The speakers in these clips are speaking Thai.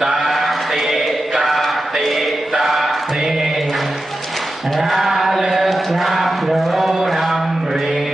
สาติสาติสาติระลึกรับรู้ดำริ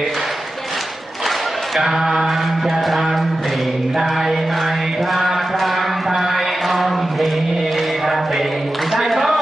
การจะทำสิ่งใดไม่พลาดพลั้งไปต้องมีสติได้พ่อ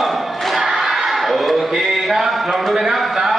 โอเคครับลองดูนะครับสา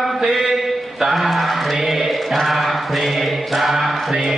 มสี่สามสี่สามสี่สามสี่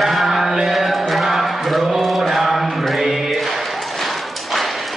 ระ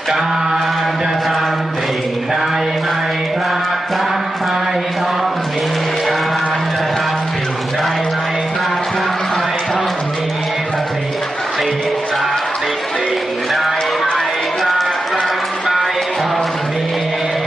การจะทำสิ่งใดไม่พลาดพลั้งไปต้องมีการจะทำสิ่งใดไม่พลาดพลั้งไปต้องมีสติติสติสิ่งใดไม่พลาดพลั้งไปต้องมี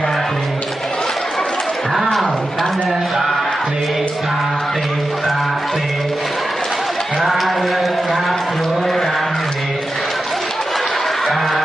สติอ้าวอีกครั้งหนึ่งสติสติสติระลึกรับรู้รังเหตุการ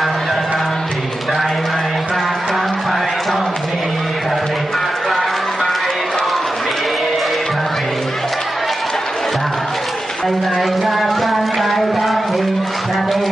ในในราชาใจต้องมีสติ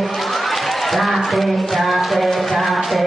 สติสติสติ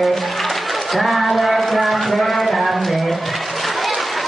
ระลึกรับรู้ดำเนิน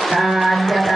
การจะท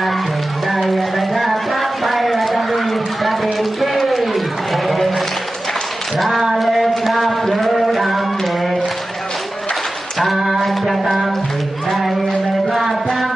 ำสิ่งใดไม่พลาดพ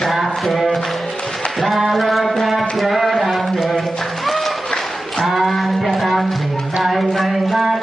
capture, follow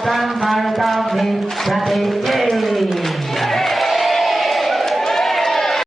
tâm tâm phải.